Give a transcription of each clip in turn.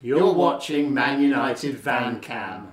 You're watching Man United Van Cam.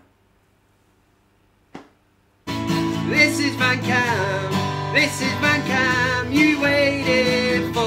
This is Van Cam. This is Van Cam. You waited for.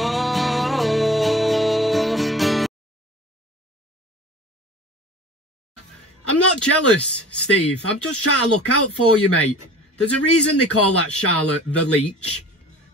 I'm not jealous, Steve. I'm just trying to look out for you, mate. There's a reason they call that Charlotte the leech.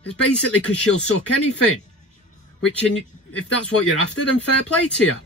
It's basically because she'll suck anything. Which, in, if that's what you're after, then fair play to you.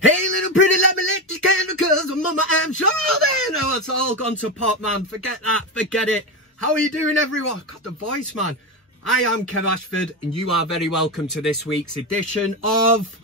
Hey, little pretty, let me light your candle, cause mama, I'm sure they know it's all gone to pot, man. Forget that, forget it. How are you doing, everyone? Got the voice, man. I am Kev Ashford, and you are very welcome to this week's edition of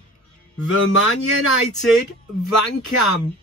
the Man United Van Cam.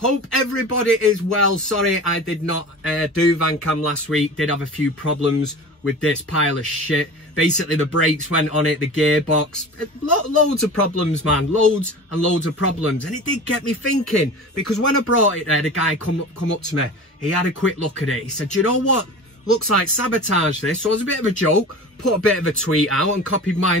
Hope everybody is well. Sorry I did not uh, do Van Cam last week. Did have a few problems with this pile of shit. Basically, the brakes went on it, the gearbox. Lo loads of problems, man. Loads and loads of problems. And it did get me thinking. Because when I brought it there, the guy come, come up to me. He had a quick look at it. He said, you know what? Looks like sabotage this. So it was a bit of a joke. Put a bit of a tweet out and copied my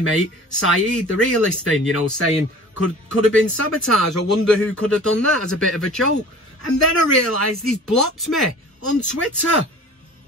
mate, Saeed, the realist thing, you know, saying, could could have been sabotage. I wonder who could have done that as a bit of a joke. And then I realised he's blocked me on Twitter.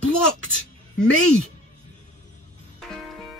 Blocked me.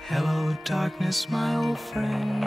Hello, darkness, my old friend.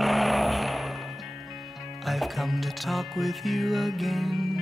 I've come to talk with you again.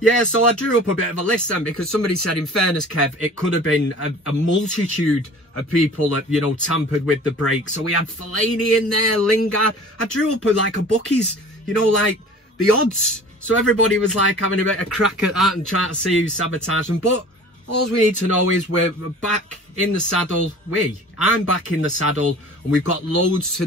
yeah, so I drew up a bit of a list then because somebody said, in fairness, Kev, it could have been a, a multitude of people that, you know, tampered with the brakes. So we had Fellaini in there, Lingard. I drew up a, like a bookies, you know, like the odds. So everybody was like having a bit of crack at that and trying to see who sabotaged them. But all we need to know is we're back in the saddle. We, I'm back in the saddle, and we've got loads to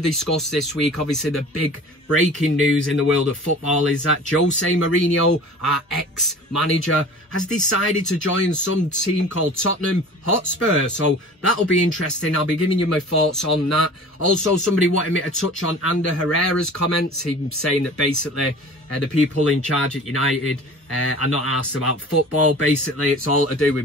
discuss this week. Obviously, the big breaking news in the world of football is that Jose Mourinho, our ex-manager, has decided to join some team called Tottenham Hotspur. So that'll be interesting. I'll be giving you my thoughts on that. Also, somebody wanted me to touch on Ander Herrera's comments. He's saying that basically uh, the people in charge at United uh, are not asked about football. Basically, it's all to do with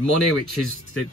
money, which is to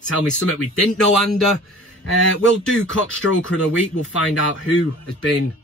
tell me something we didn't know, Ander. Uh, we'll do Cockstroker of the Week. We'll find out who has been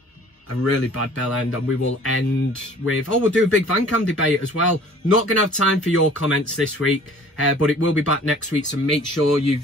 a really bad bell end and we will end with oh we'll do a big van cam debate as well not gonna have time for your comments this week uh, but it will be back next week so make sure you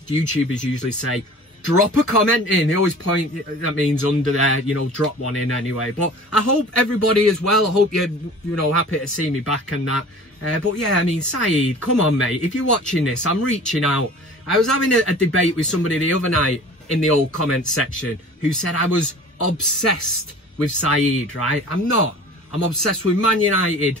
youtubers usually say drop a comment in. They always point that means under there you know drop one in anyway. But i hope everybody as well i hope you're you know happy to see me back and that. Uh, but yeah i mean saeed come on mate. If you're watching this i'm reaching out. I was having a, a debate with somebody the other night in the old comment section who said i was obsessed with Saeed, right? I'm not. I'm obsessed with Man United,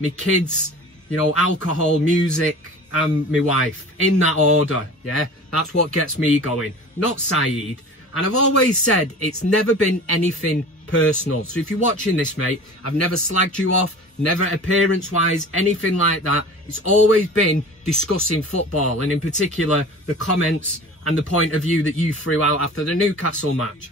my kids, you know, alcohol, music, and my wife. In that order, yeah? That's what gets me going, not Saeed. And I've always said it's never been anything personal. So if you're watching this, mate, I've never slagged you off, never appearance-wise, anything like that. It's always been discussing football, and in particular, the comments and the point of view that you threw out after the Newcastle match.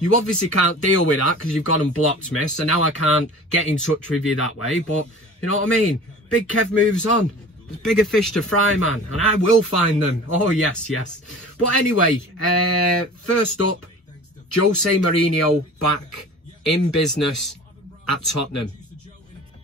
You obviously can't deal with that because you've gone and blocked me, so now I can't get in touch with you that way. But you know what I mean? Big Kev moves on. There's bigger fish to fry, man, and I will find them. Oh, yes, yes. But anyway, uh, first up, Jose Mourinho back in business at Tottenham.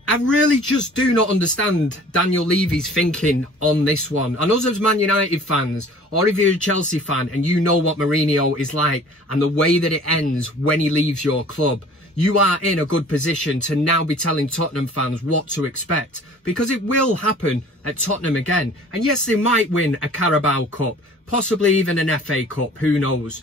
I really just do not understand Daniel Levy's thinking on this one. And us as Man United fans, or if you're a Chelsea fan and you know what Mourinho is like and the way that it ends when he leaves your club, you are in a good position to now be telling Tottenham fans what to expect because it will happen at Tottenham again. And yes, they might win a Carabao Cup, possibly even an FA Cup, who knows.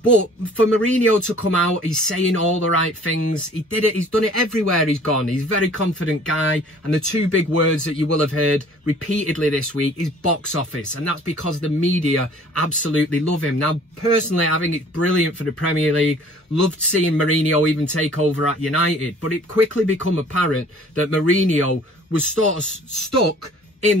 But for Mourinho to come out, he's saying all the right things. He did it. He's done it everywhere he's gone. He's a very confident guy. And the two big words that you will have heard repeatedly this week is box office. And that's because the media absolutely love him. Now, personally, I think it's brilliant for the Premier League. Loved seeing Mourinho even take over at United. But it quickly become apparent that Mourinho was sort of stuck in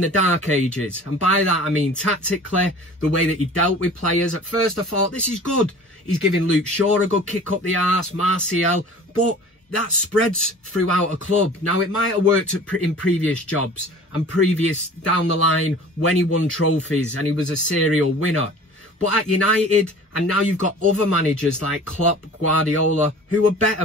the dark ages. And by that, I mean tactically, the way that he dealt with players. At first, I thought, this is good. He's giving Luke Shaw a good kick up the arse, Martial, but that spreads throughout a club. Now, it might have worked in previous jobs and previous down the line when he won trophies and he was a serial winner. But at United, and now you've got other managers like Klopp, Guardiola, who are better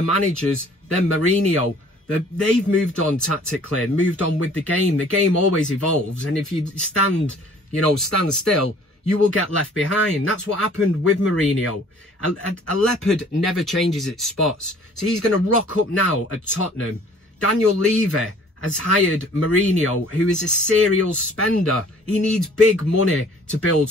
managers than Mourinho. They've moved on tactically, and moved on with the game. The game always evolves, and if you stand, you know, stand still, you will get left behind. That's what happened with Mourinho. A, a, a leopard never changes its spots. So he's going to rock up now at Tottenham. Daniel Levy has hired Mourinho, who is a serial spender. He needs big money to build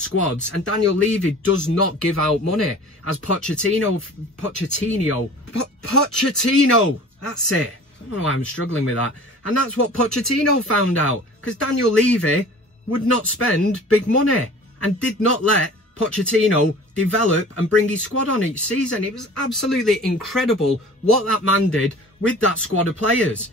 squads, and Daniel Levy does not give out money. As Pochettino, Pochettino, po Pochettino, that's it. I don't know why I'm struggling with that. And that's what Pochettino found out, because Daniel Levy would not spend big money and did not let Pochettino develop and bring his squad on each season. It was absolutely incredible what that man did with that squad of players.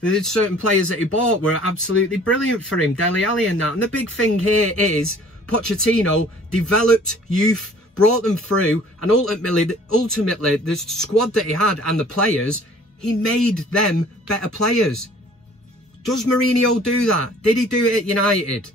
There's certain players that he bought were absolutely brilliant for him, Dele Alli and that. And the big thing here is Pochettino developed youth, brought them through, and ultimately, ultimately, the squad that he had and the players, he made them better players. Does Mourinho do that? Did he do it at United?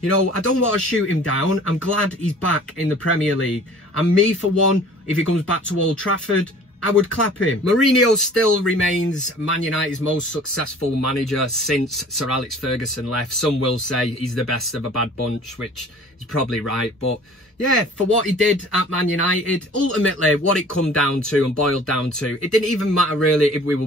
You know, I don't want to shoot him down. I'm glad he's back in the Premier League. And me, for one, if he comes back to Old Trafford, I would clap him. Mourinho still remains Man United's most successful manager since Sir Alex Ferguson left. Some will say he's the best of a bad bunch, which is probably right. But yeah, for what he did at Man United, ultimately what it come down to and boiled down to, it didn't even matter really if we were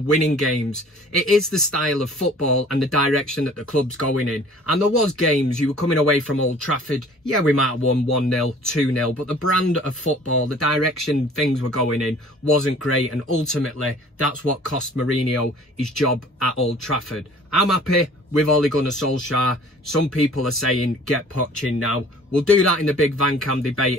winning games. It is the style of football and the direction that the club's going in. And there was games, you were coming away from Old Trafford, yeah, we might have won 1-0, 2-0, but the brand of football, the direction things were going in wasn't great. And ultimately, that's what cost Mourinho his job at Old Trafford. I'm happy with Ole Gunnar Solskjaer. Some people are saying get Poch now. We'll do that in the big Van Cam debate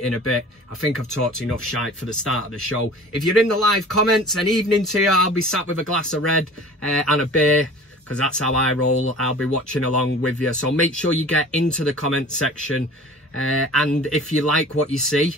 in a bit. I think I've talked enough shite for the start of the show. If you're in the live comments, then evening to you. I'll be sat with a glass of red uh, and a beer because that's how I roll. I'll be watching along with you. So make sure you get into the comment section. Uh, and if you like what you see,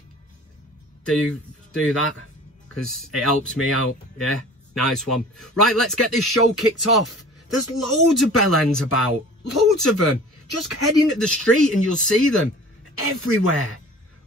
do do that because it helps me out. Yeah, nice one. Right, let's get this show kicked off. There's loads of bell ends about. Loads of them. Just head into the street and you'll see them. Everywhere.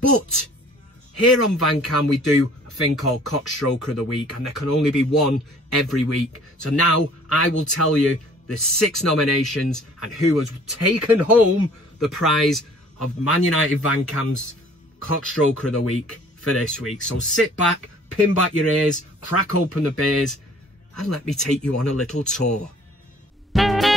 But here on Van Cam we do a thing called Cockstroker of the Week and there can only be one every week. So now I will tell you the six nominations and who has taken home the prize of Man United Van Cam's Cockstroker of the Week for this week. So sit back, pin back your ears, crack open the beers and let me take you on a little tour.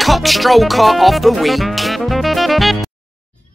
Cockstroker of the week.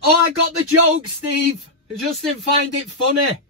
Oh, I got the joke, Steve. I just didn't find it funny.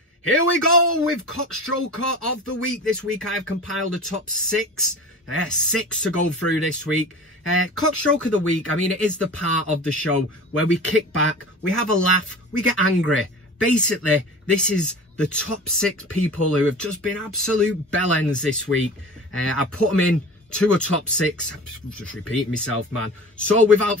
Here we go with Cockstroker of the week. This week I have compiled the top six. Uh, six to go through this week. Uh, Cockstroke of the week, I mean, it is the part of the show where we kick back, we have a laugh, we get angry. Basically, this is the top six people who have just been absolute bellends this week. Uh, I put them in to a top six. I'm just repeating myself, man. So without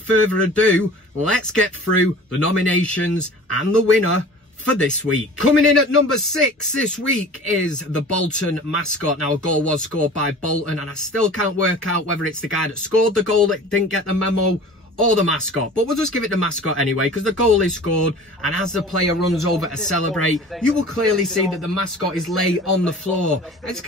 further ado, let's get through the nominations and the winner for this week. Coming in at number six this week is the Bolton mascot. Now, a goal was scored by Bolton, and I still can't work out whether it's the guy that scored the goal that didn't get the memo or the mascot. But we'll just give it the mascot anyway, because the goal is scored. And as the player runs over to celebrate, you will clearly see that the mascot is lay on the floor. It's,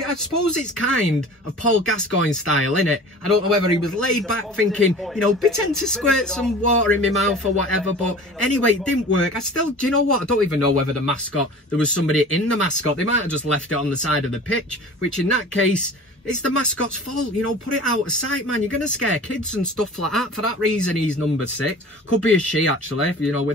I suppose it's kind of Paul Gascoigne style, innit? I don't know whether he was laid back thinking, you know, pretend to squirt some water in my mouth or whatever. But anyway, it didn't work. I still, do you know what? I don't even know whether the mascot, there was somebody in the mascot. They might have just left it on the side of the pitch, which in that case, it's the mascot's fault, you know, put it out of sight, man. You're going to scare kids and stuff like that. For that reason, he's number six. Could be a she, actually. You know, we're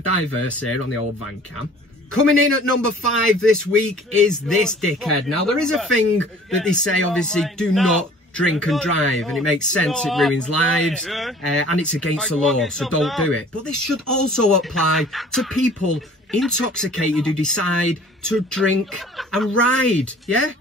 diverse here on the old van cam. Coming in at number five this week is this dickhead. Now, there is a thing that they say, obviously, do not drink and drive and it makes sense it ruins lives uh, and it's against the law so don't do it but this should also apply to people intoxicated who decide to drink and ride yeah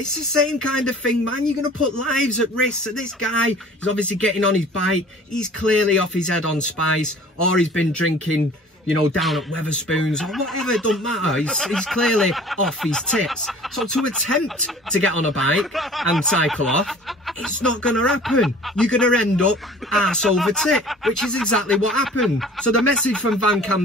it's the same kind of thing, man. You're going to put lives at risk. So this guy is obviously getting on his bike. He's clearly off his head on spice or he's been drinking, you know, down at Wetherspoons or whatever. It doesn't matter. He's, he's clearly off his tits. So to attempt to get on a bike and cycle off, it's not going to happen. You're going to end up ass over tit, which is exactly what happened. So the message from Van Cam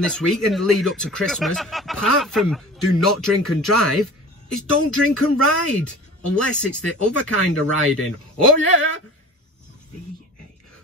this week in the lead up to Christmas, apart from do not drink and drive, is don't drink and ride. Unless it's the other kind of riding. Oh yeah!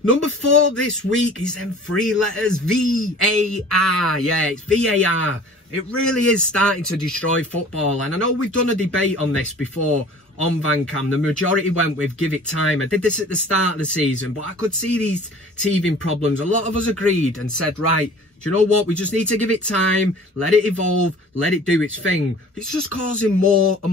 Number four this week is them three letters V-A-R. Yeah, it's V-A-R. It really is starting to destroy football. And I know we've done a debate on this before on Van Cam. The majority went with give it time. I did this at the start of the season, but I could see these teething problems. A lot of us agreed and said, right, do you know what? We just need to give it time, let it evolve, let it do its thing. It's just causing more and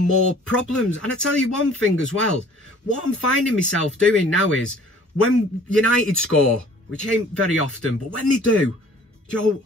more problems. And I tell you one thing as well. What I'm finding myself doing now is when United score, which ain't very often, but when they do, know,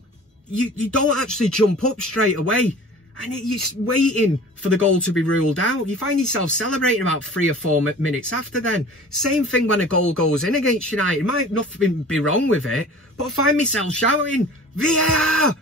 you, you don't actually jump up straight away. And it, you're waiting for the goal to be ruled out. You find yourself celebrating about three or four minutes after then. Same thing when a goal goes in against United. Might nothing be wrong with it, but I find myself shouting, VAR!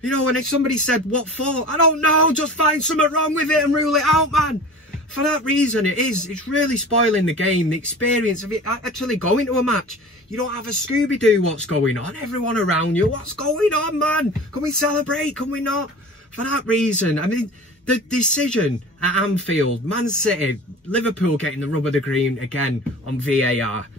You know, and if somebody said, what for? I don't know, just find something wrong with it and rule it out, man for that reason it is it's really spoiling the game the experience of it actually going to a match you don't have a scooby-doo what's going on everyone around you what's going on man can we celebrate can we not for that reason i mean the decision at Anfield, Man City, Liverpool getting the rub of the green again on VAR.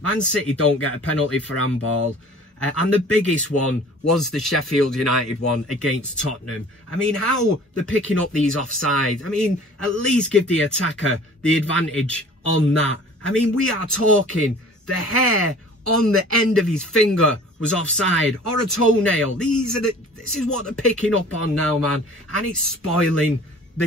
Man City don't get a penalty for handball. Uh, and the biggest one was the Sheffield United one against Tottenham. I mean, how they're picking up these offsides. I mean, at least give the attacker the advantage on that. I mean, we are talking the hair on the end of his finger was offside or a toenail. These are the, this is what they're picking up on now, man. And it's spoiling the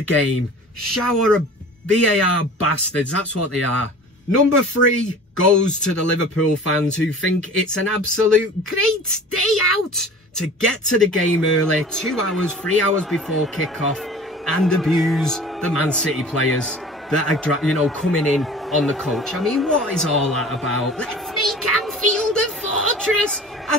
game. Shower of VAR bastards, that's what they are. Number three goes to the Liverpool fans who think it's an absolute great day out to get to the game early, two hours, three hours before kickoff, and abuse the Man City players that are, you know, coming in on the coach. I mean, what is all that about? Let's make Anfield a fortress. I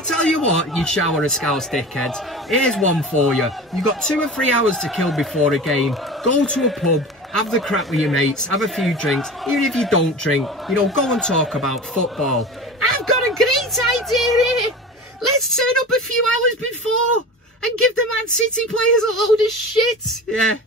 tell you what, you shower of scouts dickheads. Here's one for you. You've got two or three hours to kill before a game. Go to a pub, have the crap with your mates, have a few drinks. Even if you don't drink, you know, go and talk about football. I've got a great idea here. Let's turn up a few hours before and give the Man City players a load of shit. Yeah,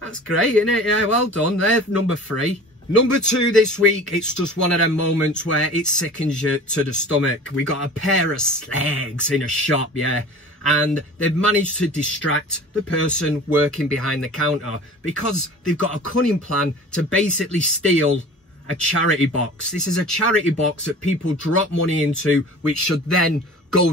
that's great, isn't it? Yeah, well done. They're number three. Number two this week, it's just one of them moments where it sickens you to the stomach. We got a pair of slags in a shop, yeah and they've managed to distract the person working behind the counter because they've got a cunning plan to basically steal a charity box. This is a charity box that people drop money into, which should then go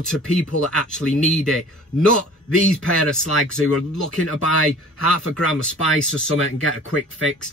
to people that actually need it, not these pair of slags who are looking to buy half a gram of spice or something and get a quick fix.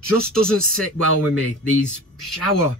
Just doesn't sit well with me, these shower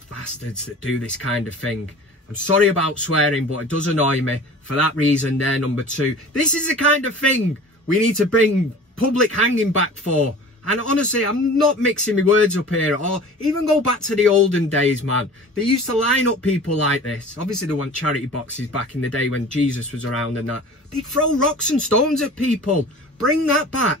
bastards that do this kind of thing. I'm sorry about swearing, but it does annoy me. For that reason, they're number two. This is the kind of thing we need to bring public hanging back for. And honestly, I'm not mixing my words up here or even go back to the olden days, man. They used to line up people like this. Obviously, they want charity boxes back in the day when Jesus was around and that. They'd throw rocks and stones at people. Bring that back.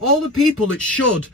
All the people that should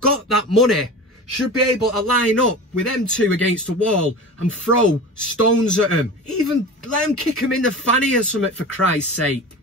got that money should be able to line up with them two against the wall and throw stones at them. Even let them kick them in the fanny or something for Christ's sake.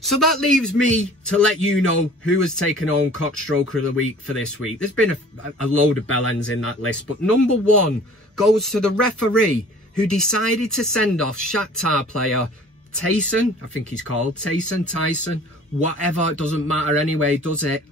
So that leaves me to let you know who has taken on Cockstroker of the Week for this week. There's been a, a load of bellends in that list, but number one goes to the referee who decided to send off Shakhtar player Tyson, I think he's called, Tyson, Tyson, whatever, it doesn't matter anyway, does it?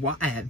Whatever.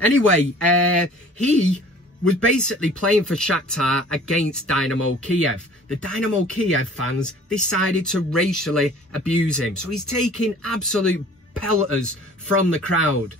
Anyway, uh, he was basically playing for Shakhtar against Dynamo Kiev. The Dynamo Kiev fans decided to racially abuse him. So he's taking absolute pelters from the crowd.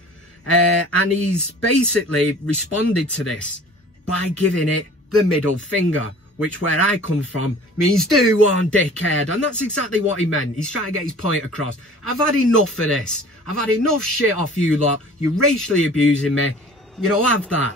Uh, and he's basically responded to this by giving it the middle finger, which where I come from means do one dickhead. And that's exactly what he meant. He's trying to get his point across. I've had enough of this. I've had enough shit off you lot. You're racially abusing me. You don't have that.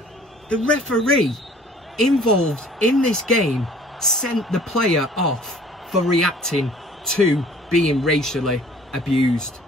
The referee involved in this game sent the player off for reacting to being racially abused.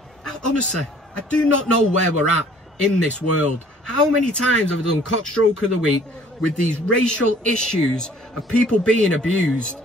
Honestly, I do not know where we're at in this world. How many times have I done cockstroke of the week with these racial issues of people being abused?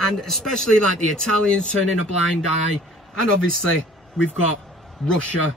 And especially like the Italians turning a blind eye. And obviously we've got Russia.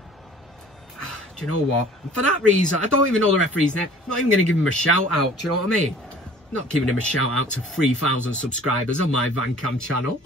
Do you know what? And for that reason, I don't even know the referee's name. I'm not even going to give him a shout out. Do you know what I mean? I'm not giving him a shout out to 3,000 subscribers on my Vancam channel.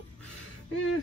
yeah.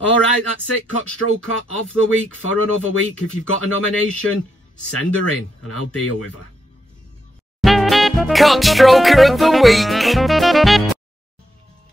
All right, that's it. Cockstroker of the week for another week. If you've got a nomination, send her in and I'll deal with her. Cockstroker of the week.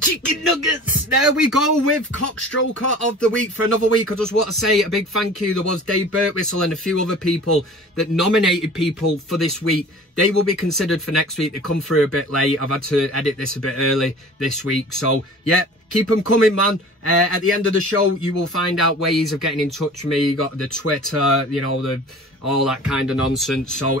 Chicken nuggets! There we go with Cockstroker of the week for another week. I just want to say a big thank you. There was Dave Birtwistle and a few other people that nominated people for this week. They will be considered for next week. They come through a bit late. I've had to edit this a bit early this week. So, yeah, keep them coming, man. Uh, at the end of the show, you will find out ways of getting in touch with me. You got the Twitter, you know, the all that kind of nonsense. So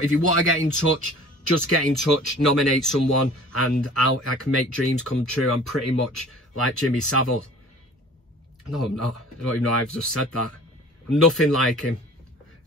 if you want to get in touch, just get in touch, nominate someone, and I'll, I can make dreams come true. I'm pretty much like Jimmy Savile. No, I'm not. I don't even know I've just said that. I'm nothing like him.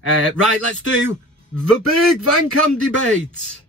Uh, right, let's do the big Van Cam debate.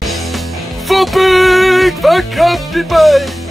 The big Vancam debate.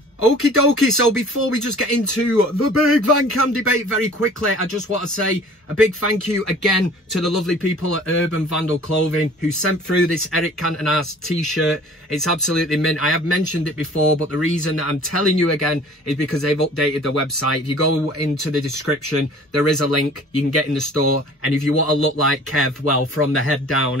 Okie dokie, so before we just get into the big Van Cam debate very quickly, I just want to say a big thank you again to the lovely people at Urban Vandal Clothing who sent through this Eric Cantona's t-shirt. It's absolutely mint. I have mentioned it before, but the reason that I'm telling you again is because they've updated the website. If you go into the description, there is a link. You can get in the store. And if you want to look like Kev, well, from the head down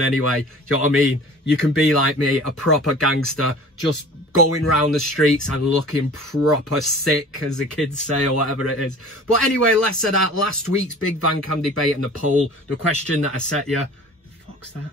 anyway, do you know what I mean? You can be like me, a proper gangster, just going round the streets and looking proper sick, as the kids say, or whatever it is. But anyway, less of that. Last week's Big Van Cam debate and the poll, the question that I set you, fuck's that?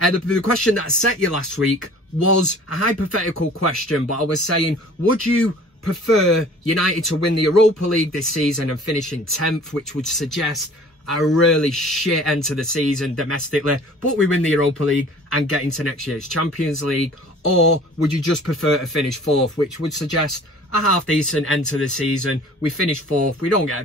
Uh, the, the question that I set you last week was a hypothetical question, but I was saying, would you prefer United to win the Europa League this season and finish in 10th, which would suggest a really shit end to the season domestically, but we win the Europa League and get into next year's Champions League? Or would you just prefer to finish fourth, which would suggest a half decent end to the season? We finish fourth, we don't get a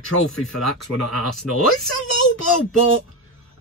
trophy for that because we're not Arsenal. It's a low blow, but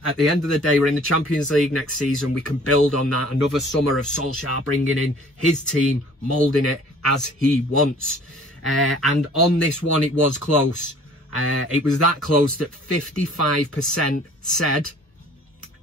at the end of the day, we're in the Champions League next season. We can build on that. Another summer of Solskjaer bringing in his team, moulding it as he wants. Uh, and on this one, it was close. Uh, it was that close that 55% said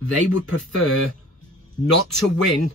they would prefer not to win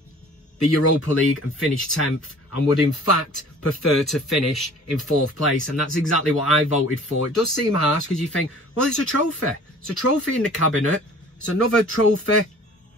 the Europa League and finish 10th and would in fact prefer to finish in fourth place and that's exactly what I voted for. It does seem harsh because you think, well it's a trophy. It's a trophy in the cabinet. It's another trophy.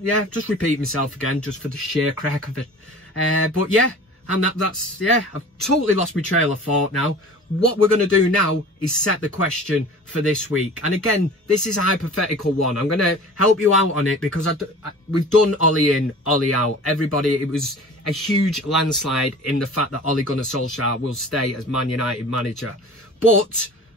Yeah, just repeat myself again just for the sheer crack of it. Uh, but yeah, and that, that's, yeah, I've totally lost my trail of thought now. What we're going to do now is set the question for this week. And again, this is a hypothetical one. I'm going to help you out on it because I, I, we've done Ollie in, Ollie out. Everybody, it was a huge landslide in the fact that Ole Gunnar Solskjaer will stay as Man United manager. But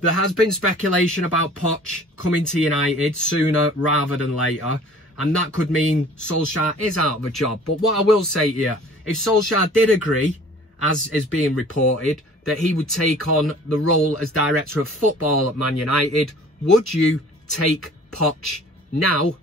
there has been speculation about Poch coming to United sooner rather than later. And that could mean Solskjaer is out of a job. But what I will say here, if Solskjaer did agree, as is being reported, that he would take on the role as director of football at Man United, would you take Poch now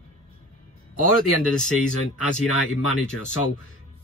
or at the end of the season as United manager? So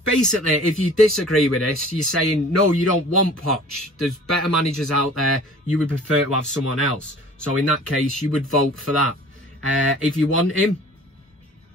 basically, if you disagree with this, you're saying, no, you don't want Poch. There's better managers out there. You would prefer to have someone else. So in that case, you would vote for that. Uh, if you want him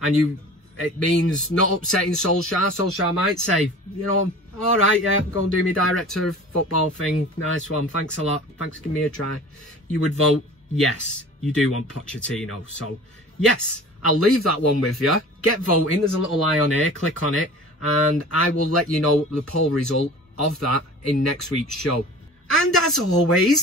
and you it means not upsetting Solskjaer. Solskjaer might say, you know, all right, yeah, go and do me director of football thing. Nice one. Thanks a lot. Thanks for giving me a try. You would vote yes, you do want Pochettino. So, yes, I'll leave that one with you. Get voting. There's a little eye on here. Click on it. And I will let you know the poll result of that in next week's show. And as always,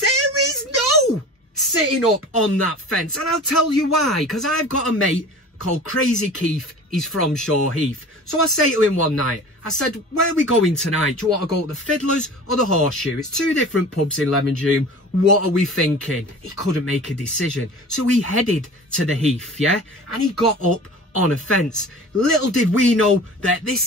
there is no sitting up on that fence. And I'll tell you why. Because I've got a mate called Crazy Keith. He's from Shaw Heath. So I say to him one night, I said, where are we going tonight? Do you want to go to the Fiddlers or the Horseshoe? It's two different pubs in Lemondew. What are we thinking? He couldn't make a decision. So he headed to the Heath, yeah? And he got up on a fence. Little did we know that this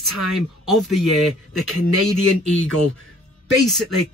time of the year, the Canadian Eagle basically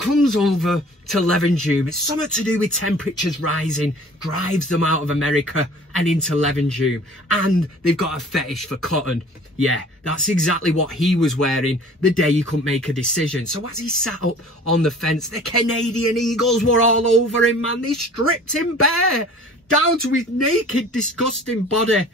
comes over to Levenshulme. It's something to do with temperatures rising, drives them out of America and into Levenshulme. And they've got a fetish for cotton. Yeah, that's exactly what he was wearing the day he couldn't make a decision. So as he sat up on the fence, the Canadian Eagles were all over him, man. They stripped him bare, down to his naked, disgusting body.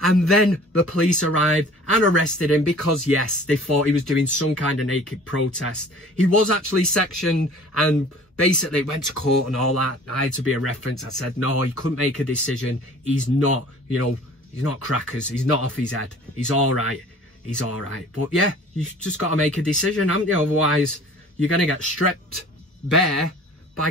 And then the police arrived and arrested him because, yes, they thought he was doing some kind of naked protest. He was actually sectioned and basically went to court and all that. I had to be a reference. I said, no, he couldn't make a decision. He's not, you know, he's not crackers. He's not off his head. He's all right. He's all right. But yeah, you've just got to make a decision, haven't you? Otherwise, you're going to get stripped bare by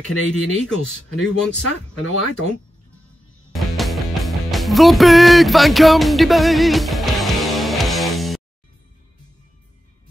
Canadian Eagles. And who wants that? I know I don't. The Big Van Cam Debate.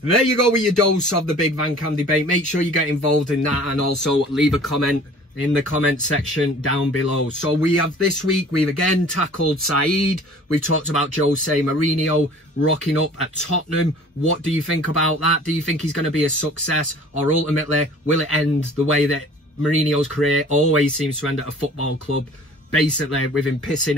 There you go with your dose of the Big Van Cam debate. Make sure you get involved in that and also leave a comment in the comment section down below. So we have this week, we've again tackled Saeed. We've talked about Jose Mourinho rocking up at Tottenham. What do you think about that? Do you think he's going to be a success or ultimately will it end the way that Mourinho's career always seems to end at a football club? Basically with him pissing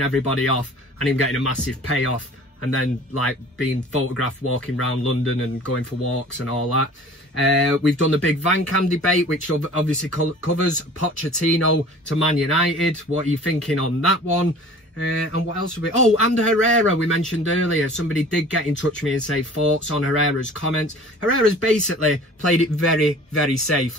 everybody off and him getting a massive payoff and then like being photographed walking around London and going for walks and all that. Uh, we've done the big Van Cam debate, which obviously co covers Pochettino to Man United. What are you thinking on that one? Uh, and what else have we? Oh, and Herrera, we mentioned earlier. Somebody did get in touch with me and say thoughts on Herrera's comments. Herrera's basically played it very, very safe.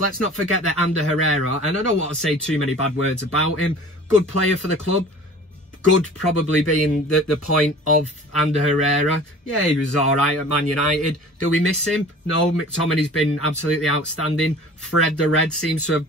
Let's not forget that Ander Herrera, and I don't want to say too many bad words about him, good player for the club, good probably being the, the point of Ander Herrera. Yeah, he was all right at Man United. Do we miss him? No, McTominay's been absolutely outstanding. Fred the Red seems to have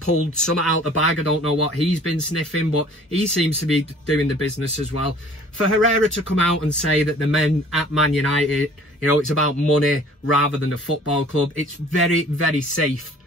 pulled some out of the bag. I don't know what he's been sniffing, but he seems to be doing the business as well. For Herrera to come out and say that the men at Man United, you know, it's about money rather than a football club, it's very, very safe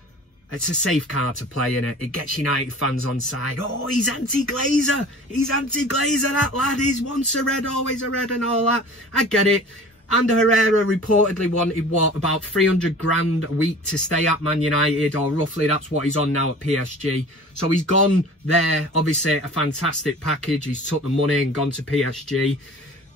it's a safe card to play in it. It gets United fans on side. Oh, he's anti-Glazer. He's anti-Glazer, that lad. He's once a red, always a red and all that. I get it. Ander Herrera reportedly wanted, what, about 300 grand a week to stay at Man United, or roughly that's what he's on now at PSG. So he's gone there, obviously a fantastic package. He's took the money and gone to PSG.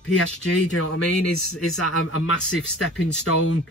PSG, do you know what I mean? Is, is that a, a massive stepping stone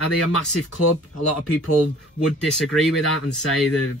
are they a massive club? A lot of people would disagree with that and say the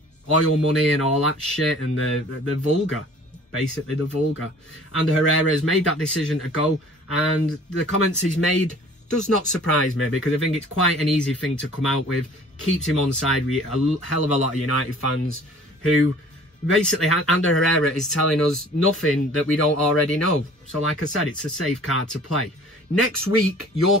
oil money and all that shit and the, the, vulgar, basically the vulgar. And Herrera has made that decision to go and the comments he's made does not surprise me because I think it's quite an easy thing to come out with. Keeps him on side with a hell of a lot of United fans who basically Ander Herrera is telling us nothing that we don't already know. So like I said, it's a safe card to play. Next week, your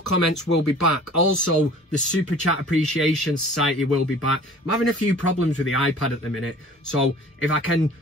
comments will be back. Also, the Super Chat Appreciation Society will be back. I'm having a few problems with the iPad at the minute. So if I can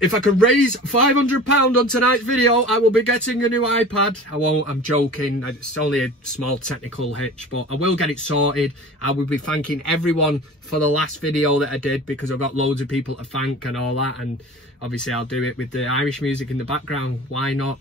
if I can raise £500 on tonight's video, I will be getting a new iPad. I won't, I'm joking. It's only a small technical hitch, but I will get it sorted. I will be thanking everyone for the last video that I did because I've got loads of people to thank and all that. And obviously I'll do it with the Irish music in the background. Why not?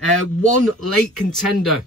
Uh, one late contender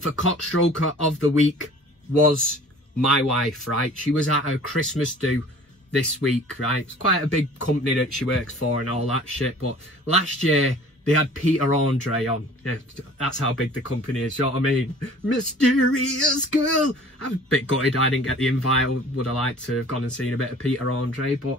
for cockstroker of the week was my wife, right? She was at her Christmas do this week, right? It's quite a big company that she works for and all that shit. But last year, they had Peter Andre on. Yeah, that's how big the company is, you know what I mean? Mysterious girl. I'm a bit gutted I didn't get the invite. Would have liked to have gone and seen a bit of Peter Andre, but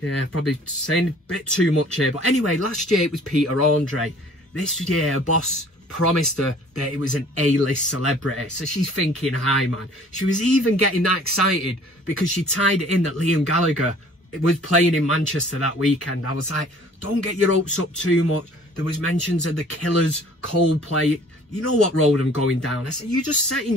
yeah, probably saying a bit too much here. But anyway, last year it was Peter Andre. This year, boss promised her that it was an A-list celebrity. So she's thinking, hi man. She was even getting that excited because she tied it in that Liam Gallagher was playing in Manchester that weekend. I was like, don't get your hopes up too much. There was mentions of the Killers, Coldplay. You know what road I'm going down. I said, you're just setting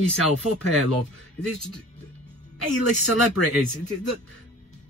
yourself up here, love. A-list celebrities. The,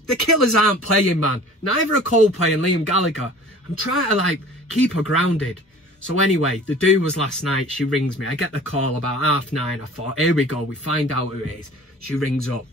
the Killers aren't playing, man. Neither are Coldplay and Liam Gallagher. I'm trying to, like, keep her grounded. So anyway, the do was last night. She rings me. I get the call about half nine. I thought, here we go. We find out who it is. She rings up.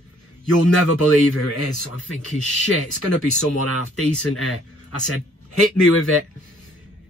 You'll never believe who it is. So I'm thinking, shit, it's going to be someone half decent here. I said, hit me with it.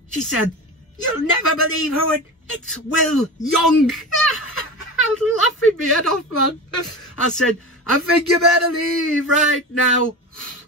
She said, you'll never believe who it It's Will Young. I was laughing my head off, man. I said, I think you better leave right now.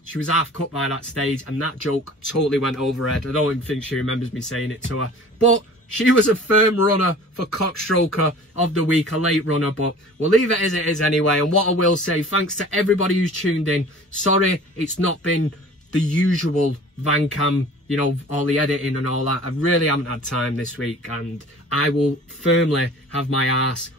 She was half cut by that stage, and that joke totally went over her head. I don't even think she remembers me saying it to her. But she was a firm runner for cockstroker of the week, a late runner, but we'll leave it as it is anyway. And what I will say, thanks to everybody who's tuned in. Sorry, it's not been the usual Vancam, you know, all the editing and all that. I really haven't had time this week, and I will firmly have my ass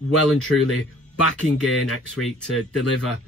well and truly back in gear next week to deliver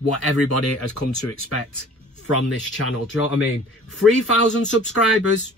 what everybody has come to expect from this channel. Do you know what I mean? 3,000 subscribers,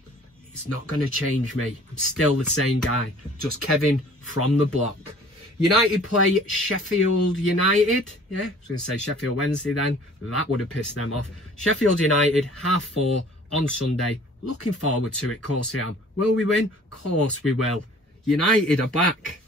it's not going to change me. I'm still the same guy, just Kevin from the block. United play Sheffield United. Yeah, I was going to say Sheffield Wednesday then. That would have pissed them off. Sheffield United, half four on Sunday. Looking forward to it, Of course I am. Will we win? Of course we will. United are back.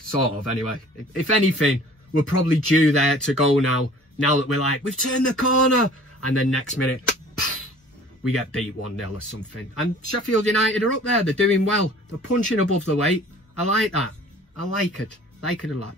Sort of, anyway. If anything, we're probably due there to go now. Now that we're like, we've turned the corner. And then next minute, we get beat 1-0 or something. And Sheffield United are up there. They're doing well. They're punching above the weight. I like that. I like it. Like it a lot.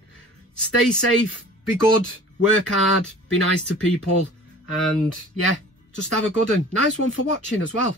Stay safe. Be good. Work hard. Be nice to people. And yeah, just have a good one. Nice one for watching as well.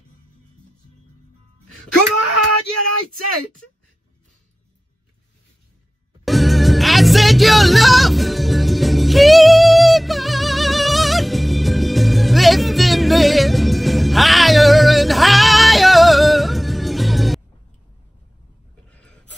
Come on, United!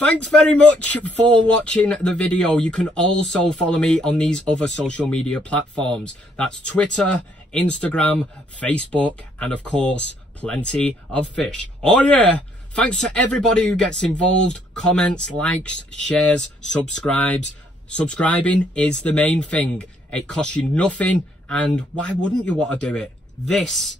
Thanks very much for watching the video. You can also follow me on these other social media platforms. That's Twitter, Instagram, Facebook, and of course, plenty of fish. Oh yeah! Thanks to everybody who gets involved, comments, likes, shares, subscribes. Subscribing is the main thing. It costs you nothing, and why wouldn't you want to do it? This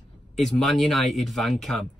is Man United Van Cam.